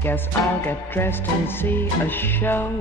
Guess I'll get dressed and see a show.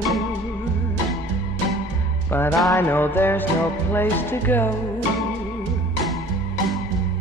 But I know there's no place to go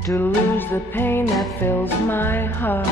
to lose the pain that fills my heart.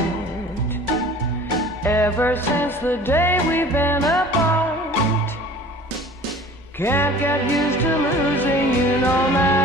Ever since the day we've been apart, can't get used to losing you no matter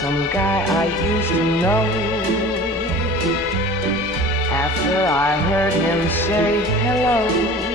some guy I used to know. After I heard him say hello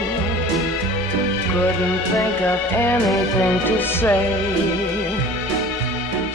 couldn't think of anything to say.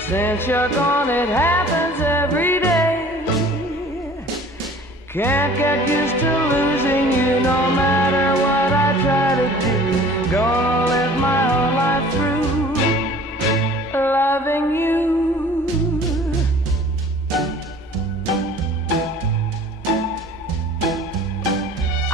Since you're gone, it happens every day. Can't get used to losing you no matter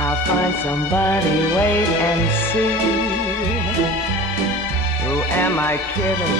I'll find somebody, wait and see. Who am I kidding?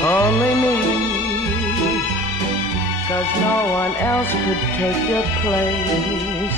Only me. Cause no one else could take your place.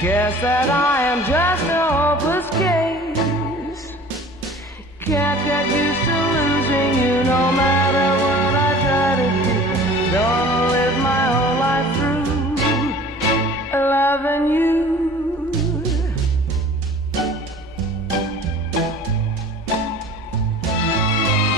Guess that I am just a hopeless case.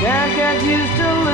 Can't get used to